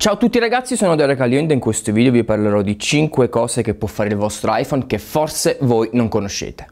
Ciao a tutti ragazzi, sono Dario Caliendo e in questo video vi parlerò di 5 cose che può fare il vostro iPhone che forse voi non conoscete.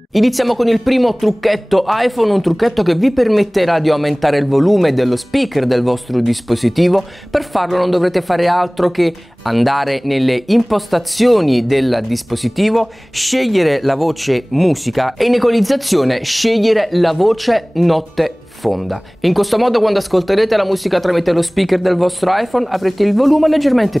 Iniziamo con il primo trucchetto iPhone, un trucchetto che vi permetterà di aumentare il volume dello speaker del vostro dispositivo. Per farlo non dovrete fare altro che andare nelle impostazioni del dispositivo, scegliere la voce musica e in equalizzazione scegliere la voce notte fonda. In questo modo quando ascolterete la musica tramite lo speaker del vostro iPhone avrete il volume leggermente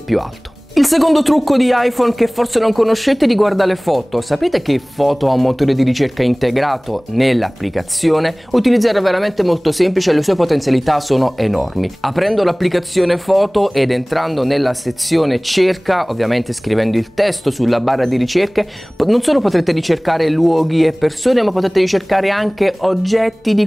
più alto. Il secondo trucco di iPhone che forse non conoscete riguarda le foto. Sapete che Foto ha un motore di ricerca integrato nell'applicazione? Utilizzare è veramente molto semplice e le sue potenzialità sono enormi. Aprendo l'applicazione Foto ed entrando nella sezione cerca, ovviamente scrivendo il testo sulla barra di ricerche, non solo potrete ricercare luoghi e persone, ma potete ricercare anche oggetti di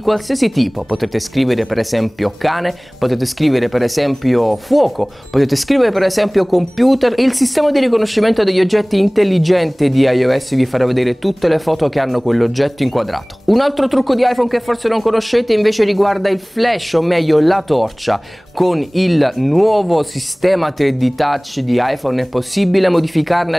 qualsiasi tipo. Potrete scrivere per esempio cane, potete scrivere per esempio fuoco, potete scrivere per esempio computer computer il sistema di riconoscimento degli oggetti intelligente di iOS vi farà vedere tutte le foto che hanno quell'oggetto inquadrato. Un altro trucco di iPhone che forse non conoscete invece riguarda il flash, o meglio la torcia. Con il nuovo sistema 3D Touch di iPhone è possibile modificarne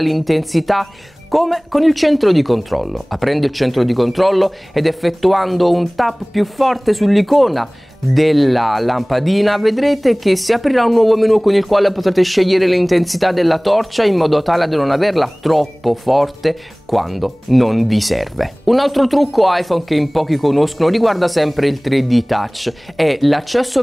l'intensità come con il centro di controllo. Aprendo il centro di controllo ed effettuando un tap più forte sull'icona della lampadina vedrete che si aprirà un nuovo menu con il quale potrete scegliere l'intensità della torcia in modo tale da non averla troppo forte quando non vi serve. Un altro trucco iPhone che in pochi conoscono riguarda sempre il 3D Touch, è l'accesso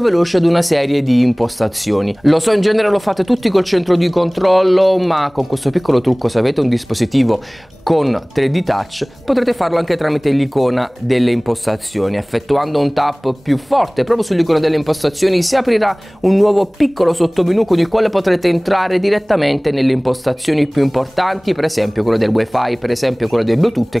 veloce ad una serie di impostazioni. Lo so in genere lo fate tutti col centro di controllo, ma con questo piccolo trucco se avete un dispositivo con 3D Touch potrete farlo anche tramite l'icona delle impostazioni, effettuando un tap più forte proprio sull'icona delle impostazioni si aprirà un nuovo piccolo sottomenu con il quale potrete entrare direttamente nelle impostazioni più importanti, per esempio quello del wifi, per esempio quello del bluetooth e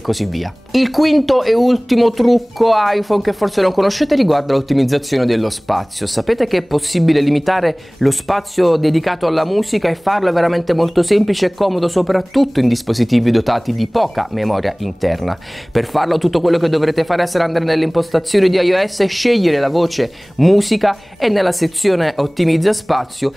così via. Il quinto e ultimo trucco iPhone che forse non conoscete riguarda l'ottimizzazione dello spazio. Sapete che è possibile limitare lo spazio dedicato alla musica e farlo veramente molto semplice e comodo soprattutto in dispositivi dotati di poca memoria interna. Per farlo tutto quello che dovrete fare sarà andare nelle impostazioni di iOS e scegliere la voce voce musica e nella sezione ottimizza spazio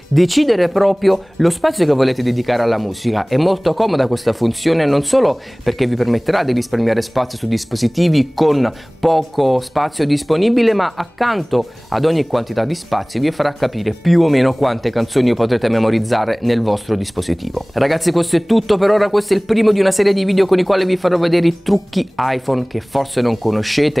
decidere proprio lo spazio che volete dedicare alla musica. È molto comoda questa funzione non solo perché vi permetterà di risparmiare spazio su dispositivi con poco spazio disponibile, ma accanto ad ogni quantità di spazio vi farà capire più o meno quante canzoni potrete memorizzare nel vostro dispositivo. Ragazzi questo è tutto per ora, questo è il primo di una serie di video con i quali vi farò vedere i trucchi iPhone che forse non conoscete.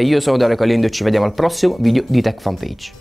Io sono Dario Calendo e ci vediamo al prossimo video di Tech Fanpage.